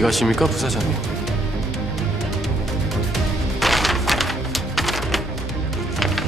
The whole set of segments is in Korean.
가십니까, 부사장님?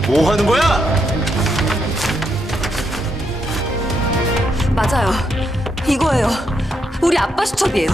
뭐 하는 거야? 맞아요. 이거예요. 우리 아빠 수첩이에요.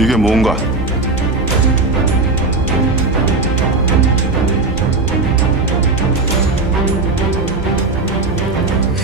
이게 뭔가?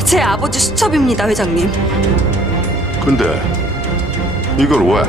제 아버지 수첩입니다, 회장님. 근데 이걸 왜?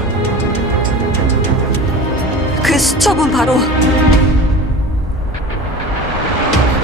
그 수첩은 바로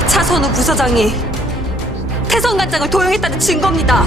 차선우 부서장이 태성간장을 도용했다는 증거입니다.